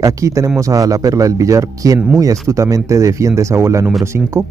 Aquí tenemos a la perla del billar, quien muy astutamente defiende esa bola número 5.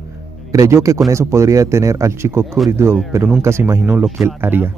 Creyó que con eso podría detener al chico Cody Dull, pero nunca se imaginó lo que él haría.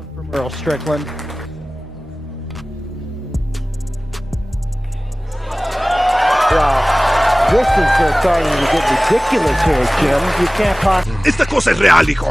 Esta cosa es real, hijo.